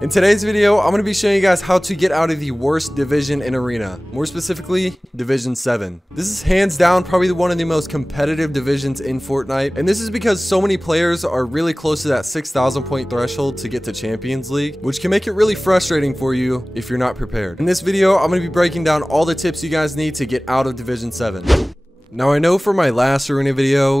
In today's video, I'm going to be showing you guys how to get out of the worst division in Arena. More specifically, Division 7. This is hands down probably one of the most competitive divisions in Fortnite. And this is because so many players are really close to that 6,000 point threshold to get to Champions League, which can make it really frustrating for you if you're not prepared. In this video, I'm going to be breaking down all the tips you guys need to get out of Division 7. Now I know for my last arena video,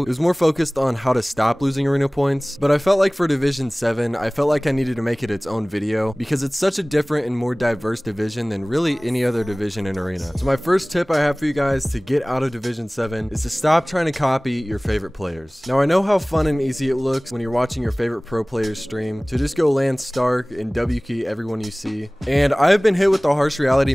it was more focused on how to stop losing arena points, but I felt like for Division 7, I felt like I needed to make it its own video because it's such a different and more diverse division than really any other division in arena. So my first tip I have for you guys to get out of Division 7 is to stop trying to copy your favorite players. Now I know how fun and easy it looks when you're watching your favorite pro players stream to just go land Stark and W key everyone you see. And I've been hit with the harsh reality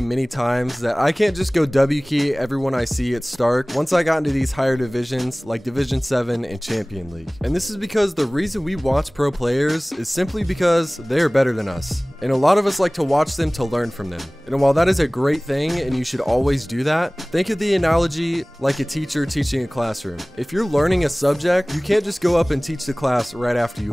many times that I can't just go W key everyone I see at Stark. Once I got into these higher divisions like Division 7 and Champion League. And this is because the reason we watch pro players is simply because they are better than us. And a lot of us like to watch them to learn from them. And while that is a great thing and you should always do that, think of the analogy like a teacher teaching a classroom. If you're learning a subject, you can't just go up and teach the class right after you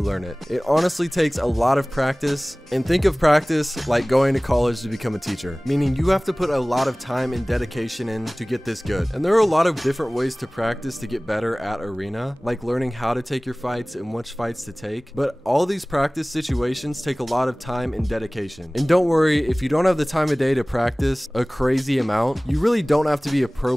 learn it. It honestly takes a lot of practice and think of practice like going to college to become a teacher, meaning you have to put a lot of time and dedication in to get this good. And there are a lot of different ways to practice to get better at arena, like learning how to take your fights and which fights to take. But all these practice situations take a lot of time and dedication. And don't worry, if you don't have the time of day to practice a crazy amount, you really don't have to be a pro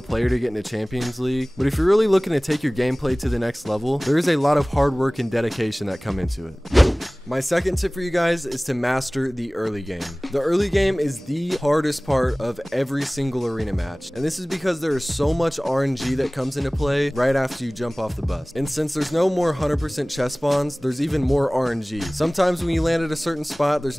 player to get into Champions League. But if you're really looking to take your gameplay to the next level, there is a lot of hard work and dedication that come into it. My second tip for you guys is to master the early game. The early game is the hardest part of every single arena match. And this is because there is so much RNG that comes into play right after you jump off the bus. And since there's no more 100% chest spawns, there's even more RNG. Sometimes when you land at a certain spot, there's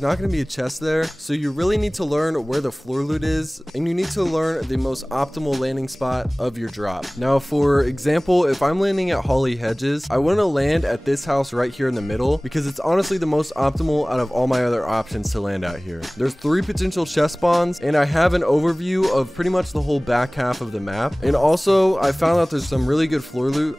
not going to be a chest there. So you really need to learn where the floor loot is. And you need to learn the most optimal landing spot of your drop. Now, for example, if I'm landing at Holly Hedges, I want to land at this house right here in the middle because it's honestly the most optimal out of all my other options to land out here. There's three potential chest spawns and I have an overview of pretty much the whole back half of the map. And also I found out there's some really good floor loot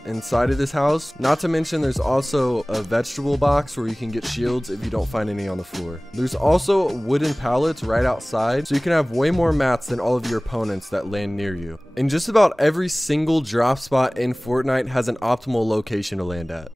inside of this house. Not to mention there's also a vegetable box where you can get shields if you don't find any on the floor. There's also wooden pallets right outside so you can have way more mats than all of your opponents that land near you. And just about every single drop spot in Fortnite has an optimal location to land at.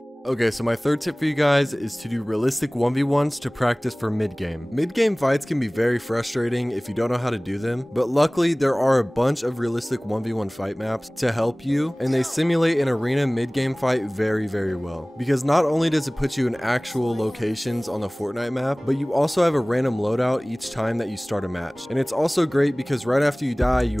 Okay, so my third tip for you guys is to do realistic 1v1s to practice for mid-game. Mid-game fights can be very frustrating if you don't know how to do them, but luckily there are a bunch of realistic 1v1 fight maps to help you, and they simulate an arena mid-game fight very, very well. Because not only does it put you in actual locations on the Fortnite map, but you also have a random loadout each time that you start a match. And it's also great because right after you die, you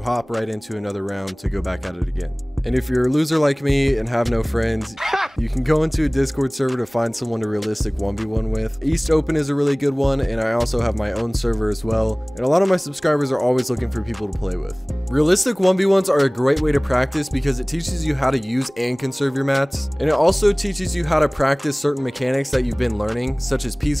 hop right into another round to go back at it again. And if you're a loser like me and have no friends, you can go into a Discord server to find someone to realistic 1v1 with. East Open is a really good one, and I also have my own server as well. And a lot of my subscribers are always looking for people to play with. Realistic 1v1s are a great way to practice because it teaches you how to use and conserve your mats. And it also teaches you how to practice certain mechanics that you've been learning, such as piece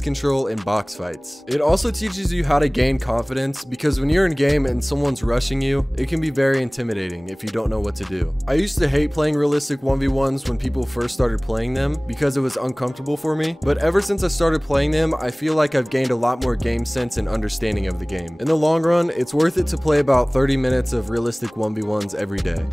control and box fights. It also teaches you how to gain confidence because when you're in game and someone's rushing you, it can be very intimidating if you don't know what to do. I used to hate playing realistic 1v1s when people first started playing them because it was uncomfortable for me, but ever since I started playing them, I feel like I've gained a lot more game sense and understanding of the game. In the long run, it's worth it to play about 30 minutes of realistic 1v1s every day.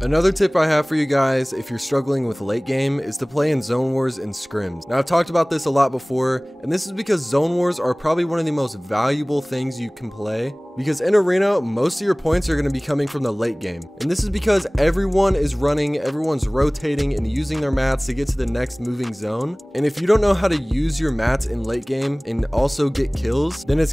Another tip I have for you guys if you're struggling with late game is to play in zone wars and scrims. Now I've talked about this a lot before and this is because zone wars are probably one of the most valuable things you can play because in arena most of your points are going to be coming from the late game and this is because everyone is running everyone's rotating and using their mats to get to the next moving zone and if you don't know how to use your mats in late game and also get kills then it's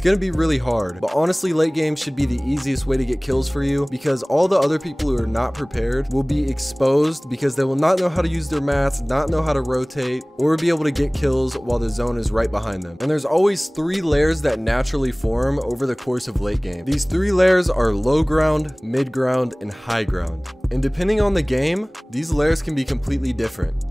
going to be really hard but honestly late game should be the easiest way to get kills for you because all the other people who are not prepared will be exposed because they will not know how to use their mats, not know how to rotate, or be able to get kills while the zone is right behind them. And there's always three layers that naturally form over the course of late game. These three layers are low ground, mid ground, and high ground. And depending on the game, these layers can be completely different.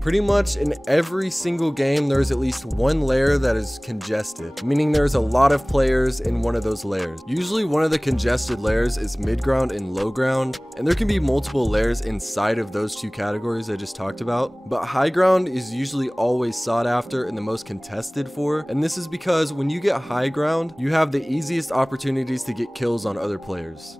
Pretty much in every single game, there's at least one layer that is congested, meaning there's a lot of players in one of those layers. Usually one of the congested layers is mid ground ground and low ground, and there can be multiple layers inside of those two categories I just talked about. But high ground is usually always sought after and the most contested for, and this is because when you get high ground, you have the easiest opportunities to get kills on other players.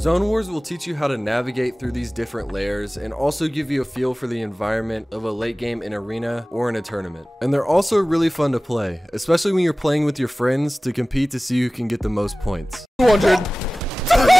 Zone Wars will teach you how to navigate through these different layers and also give you a feel for the environment of a late game in arena or in a tournament. And they're also really fun to play, especially when you're playing with your friends to compete to see who can get the most points. 200.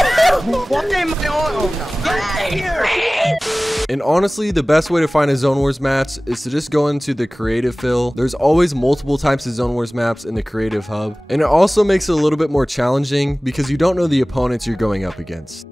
And honestly, the best way to find a Zone Wars match is to just go into the creative fill. There's always multiple types of Zone Wars maps in the creative hub. And it also makes it a little bit more challenging because you don't know the opponents you're going up against.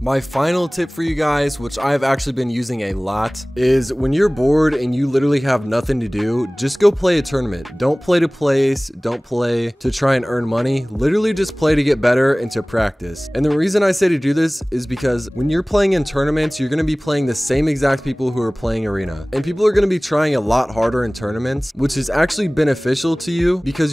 My final tip for you guys, which I've actually been using a lot, is when you're bored and you literally have nothing to do, just go play a tournament. Don't play to place, don't play to try and earn money. Literally just play to get better and to practice. And the reason I say to do this is because when you're playing in tournaments, you're going to be playing the same exact people who are playing arena. And people are going to be trying a lot harder in tournaments, which is actually beneficial to you because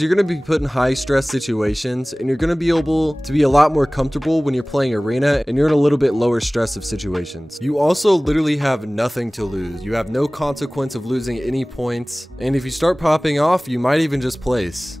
you're going to be put in high stress situations and you're going to be able to be a lot more comfortable when you're playing arena and you're in a little little bit lower stress of situations. You also literally have nothing to lose. You have no consequence of losing any points. And if you start popping off, you might even just place.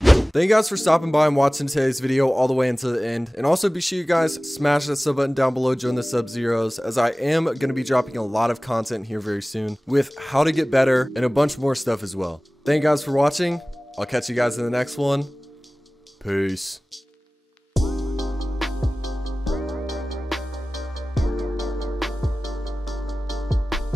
Thank you guys for stopping by and watching today's video all the way until the end. And also be sure you guys smash that sub button down below, join the Sub-Zeros, as I am going to be dropping a lot of content here very soon with how to get better and a bunch more stuff as well. Thank you guys for watching. I'll catch you guys in the next one. Peace.